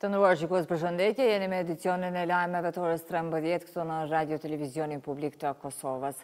Të nderuar shikues përshëndetje, jeni me edicionin e lajmeve të orës 13 këtu në Radio Televizionin Publik të Kosovës.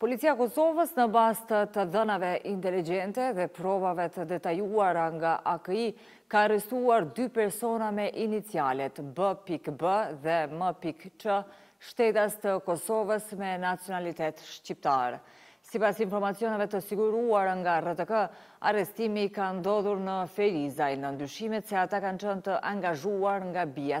Policia e Kosovës në bazë të të dhënave inteligjente dhe provave të detajuara nga AKI ka arrestuar dy persona me inicialet B.B dhe M.Ç shtetas të Kosovës me nacionalitet shqiptar. Sipas informacioneve të siguruara nga RTK, arrestimi ka ndodhur në Ferizaj, nën dyshimet se ata kanë qenë të angazhuar nga BIA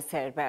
serbe.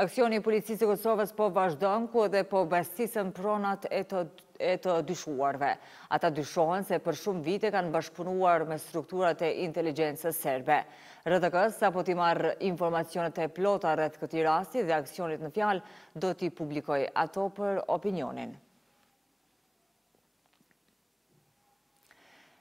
Aksioni i Policisë së Kosovës po vazhdon, ku edhe po bastisen pronat e të dyshuarve. Ata dyshohen se për shumë vite kanë bashkëpunuar me strukturat e inteligjencës serbe. RTK sapo t'i marrë informacionet e plota rreth këtij rasti dhe aksionit në fjalë, do t'i publikojë ato për opinionin.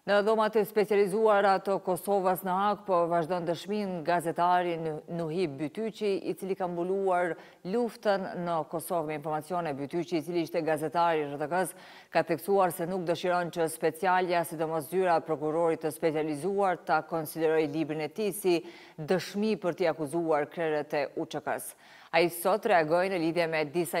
Në dhomat e specializuara të Kosovës në Hagë po vazhdon dëshminë gazetari Nuhi Bytyqi, i cili ka mbuluar luftën në Kosovë me informacione. Bytyqi, i cili ishte gazetar i RTK-së, ka theksuar se nuk dëshiron që specialja, sidomos zyra e prokurorit të specializuar, ta konsiderojë librin e tij si dëshmi për t'i akuzuar krerët e UÇK-së. Ai sot reagoi në lidhje me disa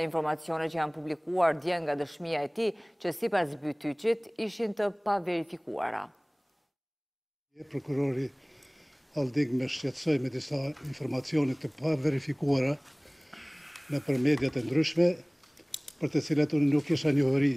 informacione që janë publikuar dje nga dëshmia e tij, që sipas Bytyqit, ishin të paverifikuara. Dje prokurori Halling më shqetësoi me disa informacione të paverifikuara nëpër mediat e ndryshme, për të cilat unë nuk kisha njohuri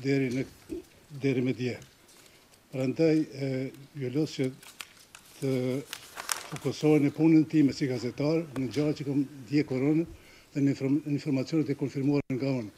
deri më dje. Prandaj ju lus që të fokusoheni në punën time si gazetar, ngjarjet që kam ndjekur unë dhe në informacionet e konfirmuara nga unë.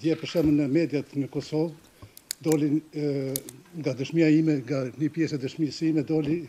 Dje për shembull në mediat në Kosovë doli nga dëshmia ime, nga një pjesë e dëshmisë sime doli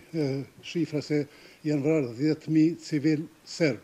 shifra se janë vrarë 10.000 civilë serbë.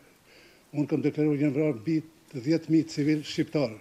Unë kam deklaruar janë vrarë mbi 10.000 civilë shqiptarë.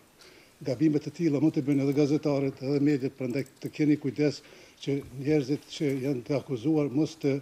Gabime të tilla mund të bëjnë edhe gazetarët edhe mediat prandaj të keni kujdes që njerëzit që janë të akuzuar mos të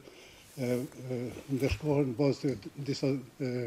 ndëshkohen në bazë të disa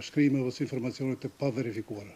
shkrimeve ose informacioneve të paverifikuara.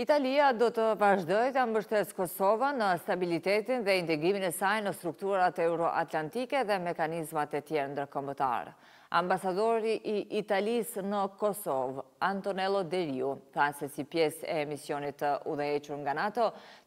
Italia do të vazhdojë ta mbështesë Kosovën në stabilitetin dhe integrimin e saj në strukturat euroatlantike dhe mekanizmat e tjerë ndërkombëtarë. Ambasadori i Italisë në Kosovë, Antonello De Riu, tha se si pjesë e misionit të udhëhequr nga NATO,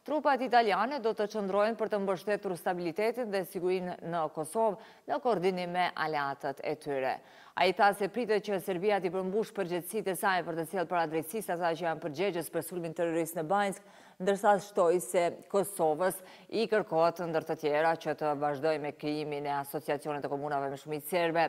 trupat italiane do të qëndrojnë për të mbështetur stabilitetin dhe sigurinë në Kosovë në koordinim me aleatët e tyre. Ai tha se pritet që Serbia t'i përmbushë përgjegjësitë e saj për të sjellë para drejtësisë ata që janë përgjegjës për sulmin terrorist në Banjskë, ndërsa shtoi se Kosovës i kërkohet ndër të tjera që të vazhdojë me krijimin e Asociacionit të Komunave me Shumicë Serbe.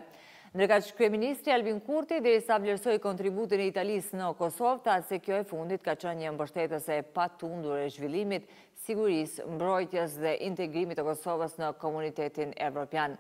Ndërkaq, kryeministri Albin Kurti, derisa vlerësoi kontributin e Italisë në Kosovë, tha se kjo e fundit ka qenë një mbështetëse e patundur e zhvillimit, sigurisë, mbrojtjes dhe integrimit të Kosovës në Komunitetin Evropian.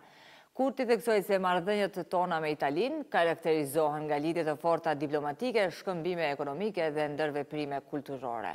Kurti theksoi se marrëdhëniet tona me Italinë karakterizohen nga lidhje të forta diplomatike, shkëmbime ekonomike dhe ndërveprime kulturore.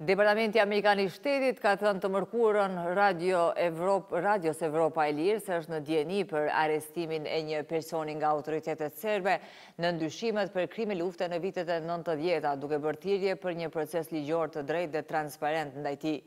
Departamenti Amerikan i Shtetit ka thënë të mërkurën Radios Evropa e Lirë se është në dijeni për arrestimin e një personi nga autoritetet serbe nën dyshimet për krime lufte në vitet e nëntëdhjeta, duke bërë thirrje për një proces ligjor të drejtë dhe transparent ndaj tij.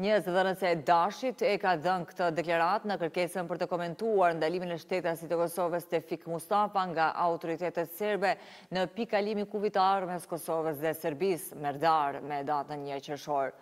Një zëdhënëse e DASH-it e ka dhënë këtë deklaratë në kërkesën për të komentuar ndalimin e shtetasit të Kosovës Tefik Mustafa nga autoritetet serbe në pikëkalimin kufitar mes Kosovës dhe Serbisë, Merdar, me datën një qershor.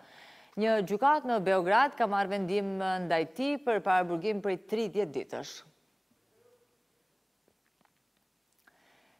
Një gjykatë në Beograd ka marrë vendim ndaj tij për paraburgim prej tridhjetë ditësh.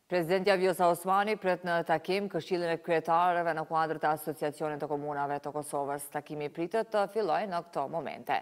Presidentja Vjosa Osmani pret në takim Këshillin e Kryetarëve në kuadër të Asociacionit të Komunave të Kosovës. Takimi pritet të fillojë në këto momente.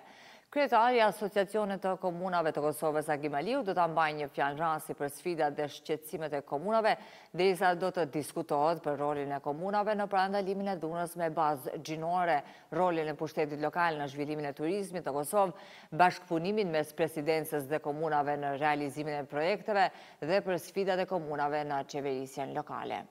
Kryetari i Asociacionit të Komunave të Kosovës Agim Aliu do ta mbajë një fjalë rasti për sfidat dhe shqetësimet e komunave, derisa do të diskutohet për rolin e komunave në parandalimin e dhunës me bazë gjinore, rolin e pushtetit lokal në zhvillimin e turizmit në Kosovë bashkëpunimin mes Presidencës dhe komunave në realizimin e projekteve dhe për sfidat e komunave në qeverisjen lokale.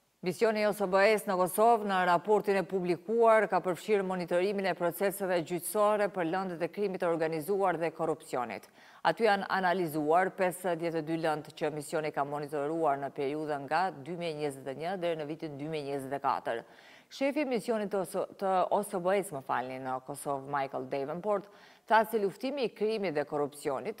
Misioni i OSBE-së në Kosovë në raportin e publikuar ka përfshirë monitorimin e proceseve gjyqësore për lëndët e krimit të organizuar dhe korrupsionit. Aty janë analizuar 52 lëndë që misioni ka monitoruar në periudhën nga 2021 deri në vitin 2024. Shefi i misionit të OSBE-së, më falni, në Kosovë, Michael Davenport, tha se luftimi i krimit dhe korrupsionit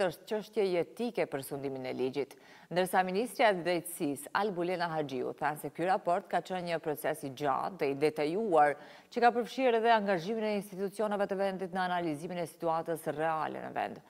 është çështje jetike për sundimin e ligjit, ndërsa ministrja e Drejtësisë, Albulena Haxhiu, tha se ky raport ka qenë një proces i gjatë dhe i detajuar, që ka përfshirë edhe angazhimin e institucioneve të vendit në analizimin e situatës reale në vend.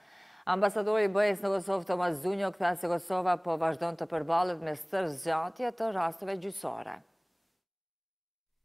Ambasadori i BE-së në Kosovë, Tomas Szunyog, tha se Kosova po vazhdon të përballet me stërzgjatje të rasteve gjyqësore.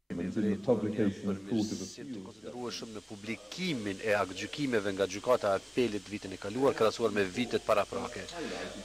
përmirësim të konsiderueshëm në publikimin e aktgjykimeve nga Gjykata e Apelit vitin e kaluar krahasuar me vitet paraprake.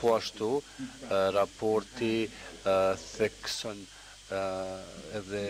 Po ashtu, raporti thekson edhe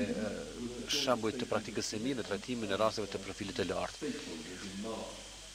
shembuj të praktikës së mirë në trajtimin e rasteve të profilit të lartë.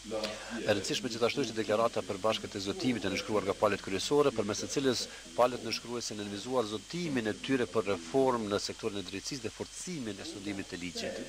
E rëndësishme gjithashtu ishte deklarata e përbashkët e zotimit e nënshkruar nga palët kryesore, përmes së cilës palët nënshkruese nënvizuan zotimin e tyre për reformë në sektorin e drejtësisë dhe forcimin e sundimit të ligjit.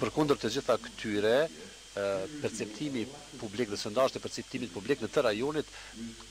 Përkundër të gjitha këtyre, perceptimi publik dhe sondazhet e perceptimit publik në tërë rajonin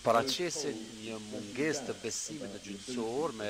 paraqesin një mungesë të besimit në gjyqësor, me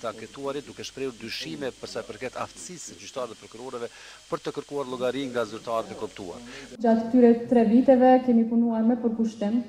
të anketuarit duke shprehur dyshime përsa i përket aftësisë së gjyqtarëve dhe prokurorëve për të kërkuar llogari nga zyrtarët e korruptuar. Gjatë këtyre tre viteve kemi punuar me përkushtim.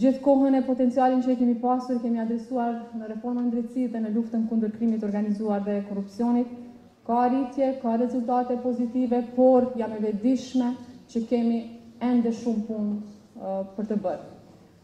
Gjithë kohën e potencialin që e kemi pasur e kemi adresuar në reformën në drejtësi dhe në luftën kundër krimit të organizuar dhe korrupsionit. Ka arritje, ka rezultate pozitive, por jam e vetëdijshme që kemi ende shumë punë për të bërë.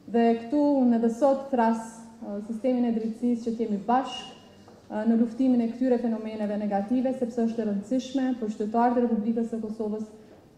Dhe këtu unë edhe sot thras sistemin e drejtësisë që të jemi bashkë në luftimin e këtyre fenomeneve negative, sepse është e rëndësishme për qytetarët e Republikës së Kosovës,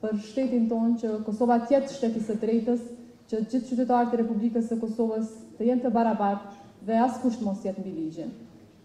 për shtetin tonë që Kosova të jetë shtet i së drejtës, që të gjithë qytetarët e Republikës së Kosovës të jenë të barabartë dhe askush të mos jetë mbi ligjin.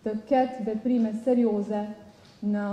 Të ketë veprime serioze në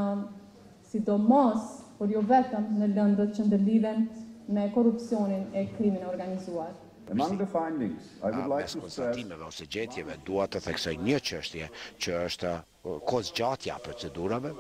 sidomos, por jo vetëm, në lëndët që ndërlidhen me korrupsionin e krimin e organizuar. Mes konstatimeve ose gjetjeve dua të theksoj një çështje që është kohëzgjatja e procedurave,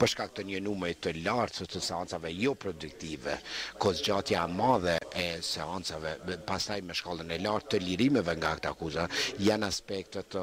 për shkak të një numri të lartë të seancave joproduktive, kohëzgjatja e madhe e seancave, pastaj me shkallën e lartë të lirimeve nga aktakuza, janë aspektet.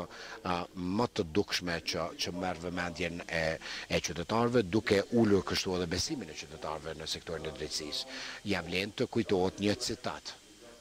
më të dukshme që që merr vëmendjen e e qytetarëve, duke ulur kështu edhe besimin e qytetarëve në sektorin e drejtësisë. Ia vlen të kujtohet një citat,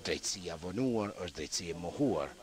Drejtësia e vonuar është drejtësi e mohuar.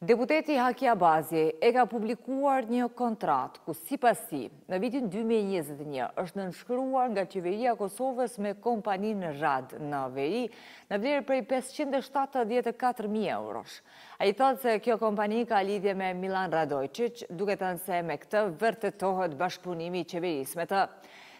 Deputeti Haki Abazi e ka publikuar një kontratë ku sipas tij, në vitin dy mijë e njëzet e një është nënshkruar nga Qeveria e Kosovës me kompaninë RAD në veri, në vlerë prej pesëqind e shtatëdhjetë e katër mijë eurosh. Ai thotë se kjo kompani ka lidhje me Millan Radojçiç, duke thënë se me këtë vërtetohet bashkëpunimi i qeverisë me të.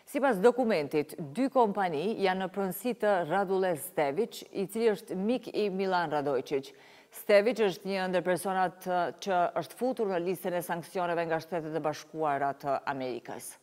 Sipas dokumentit, dy kompani janë në pronësi të Radule Steviç, i cili është mik i Millan Radojçiç. Steviç është një ndër personat që është futur në listën e sanksioneve nga Shtetet e Bashkuara të Amerikës.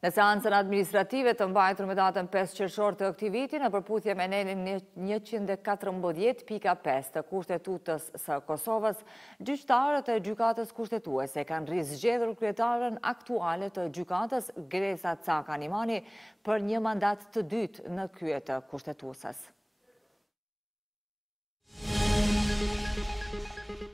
Në seancën administrative të mbajtur me datën 5 qershor të këtij viti në përputhje me nenin 114 pika 5 të Kushtetutës së Kosovës, gjyqtarët e Gjykatës Kushtetuese kanë rizgjedhur kryetaren aktuale të Gjykatës, Gresa Caka Nimani, për një mandat të dytë në krye të Kushtetuesës.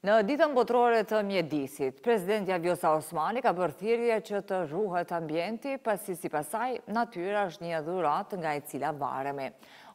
Në Ditën Botërore të Mjedisit, Presidentja Vjosa Osmani ka bërë thirrje që të ruhet ambienti, pasi sipas saj, natyra është një dhuratë nga e cila varemi.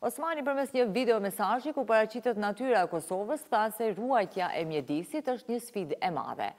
Osmani përmes një videomesazhi ku paraqitet natyra e Kosovës tha se ruajtja e mjedisit është një sfidë e madhe.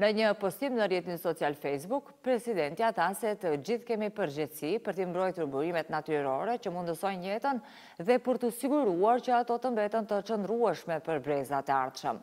Në një postim në rrjetin social Facebook, presidentja tha se të gjithë kemi përgjegjësi për t'i mbrojtur burimet natyrore që mundësojnë jetën dhe për t'u siguruar që ato të mbeten të qëndrueshme për brezat e ardhshëm.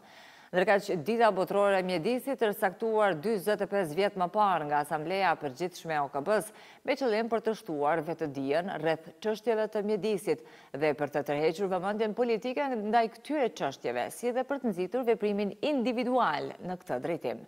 Ndërkaq, Dita Botërore e Mjedisit është caktuar dyzet e pesë vjet më parë nga Asambleja e Përgjithshme e OKB-së me qëllim për të shtuar vetëdijen rreth çështjeve të mjedisit dhe për të tërhequr vëmendjen politike ndaj këtyre çështjeve, si dhe për të nxitur veprimin individual në këtë drejtim.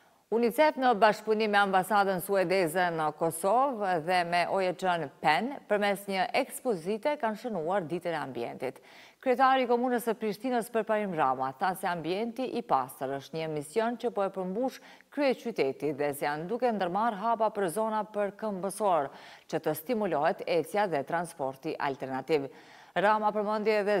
UNICEF në bashkëpunim me Ambasadën Suedeze në Kosovë dhe me OJQ-në PEN, përmes një ekspozite kanë shënuar Ditën e Ambientit. Kryetari i Komunës së Prishtinës Përparim Rama tha se ambienti i pastër është një mision që po e përmbush kryeqyteti dhe se janë duke ndërmarrë hapa për zona për këmbësorë që të stimulohet ecja dhe transporti alternativ. Rama përmendi edhe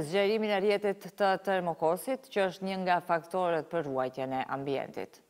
zgjerimin e rrjetit të Termokosit, që është një nga faktorët për ruajtjen e ambientit.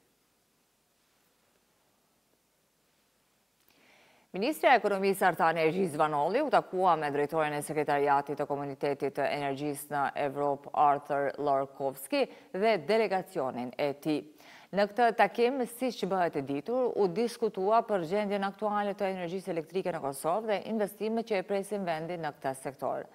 Ministrja e Ekonomisë Artane Rizvanolli u takua me drejtorin e Sekretariatit të Komunitetit të Energjisë në Evropë Artur Lorkovski dhe delegacionin e tij. Në këtë takim, siç bëhet e ditur, u diskutua për gjendjen aktuale të energjisë elektrike në Kosovë dhe investimet që e presin vendin në këtë sektor.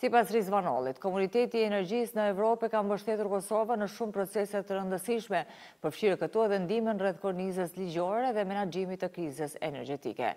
Sipas Rizvanollit, Komuniteti i Energjisë në Evropë e ka mbështetur Kosovën në shumë procese të rëndësishme, përfshirë këtu edhe ndihmën rreth kornizës ligjore dhe menaxhimit të krizës energjetike.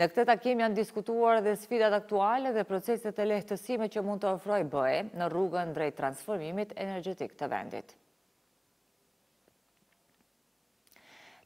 Në këtë takim janë diskutuar edhe sfidat aktuale dhe proceset e lehtësime që mund të ofrojë BE në rrugën drejt transformimit energjetik të vendit.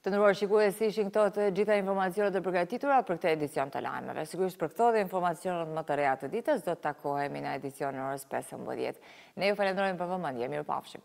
Të nderuar shikues, ishin këto të gjitha informacionet e përgatitura për këtë edicion të lajmeve. Sigurisht për këto dhe informacionet më të reja të ditës, do të takohemi në edicionin e orës 15. Ne ju falënderojmë për vëmendje, mirupafshim.